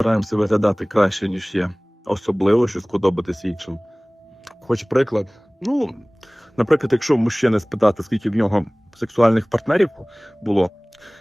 Стараємося виглядати краще, ніж є. Особливо, що сподобатися іншим. Хоч приклад. Ну, наприклад, якщо мужчини спитати, скільки в нього сексуальних партнерів було,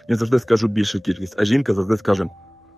він завжди скаже більшу кількість, а жінка завжди скаже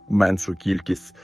меншу кількість.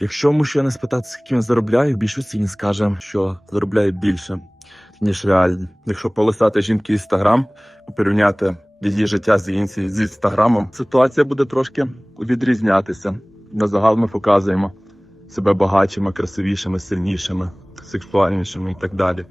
Якщо мужчина спитати, скільки він заробляє, в більшості він скаже, що заробляє більше, ніж реально. Якщо полистати жінки інстаграм, порівняти її життя з її з інстаграмом, ситуація буде трошки відрізнятися. На загал ми показуємо себе багатшими, красивішими, сильнішими, сексуальнішими і так далі.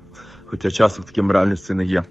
Хоча часом таким реальності не є.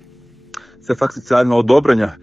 Це факт соціального одобрення,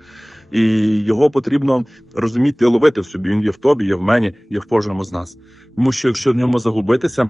і його потрібно розуміти і ловити в собі. Він є в тобі, є в мені, є в кожному з нас. Тому що якщо в ньому загубитися,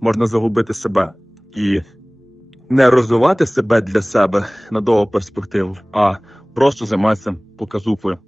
можна загубити себе і не розвивати себе для себе на довгу перспективу, а просто займатися показухою.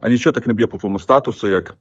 А нічого так не б'є по твоєму статусу, як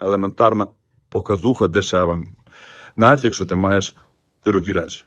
елементарна показуха дешева. Навіть якщо ти маєш дорогі речі.